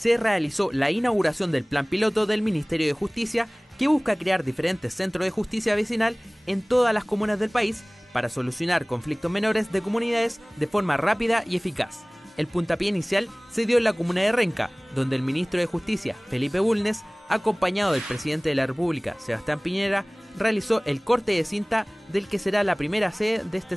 se realizó la inauguración del plan piloto del Ministerio de Justicia que busca crear diferentes centros de justicia vecinal en todas las comunas del país para solucionar conflictos menores de comunidades de forma rápida y eficaz. El puntapié inicial se dio en la comuna de Renca, donde el ministro de Justicia, Felipe Bulnes, acompañado del presidente de la República, Sebastián Piñera, realizó el corte de cinta del que será la primera sede de este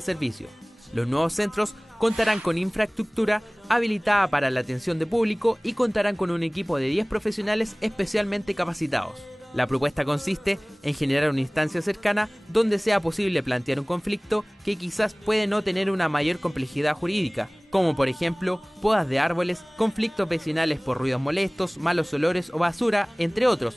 servicio. Los nuevos centros contarán con infraestructura habilitada para la atención de público y contarán con un equipo de 10 profesionales especialmente capacitados. La propuesta consiste en generar una instancia cercana donde sea posible plantear un conflicto que quizás puede no tener una mayor complejidad jurídica, como por ejemplo podas de árboles, conflictos vecinales por ruidos molestos, malos olores o basura, entre otros,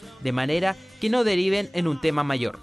de manera que no deriven en un tema mayor.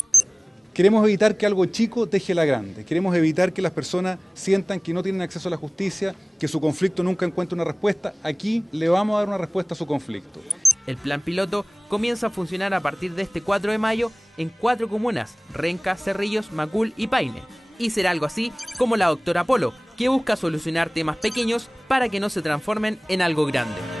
Queremos evitar que algo chico teje la grande. Queremos evitar que las personas sientan que no tienen acceso a la justicia, que su conflicto nunca encuentre una respuesta. Aquí le vamos a dar una respuesta a su conflicto. El plan piloto comienza a funcionar a partir de este 4 de mayo en cuatro comunas, Renca, Cerrillos, Macul y Paine. Y será algo así como la doctora Polo, que busca solucionar temas pequeños para que no se transformen en algo grande.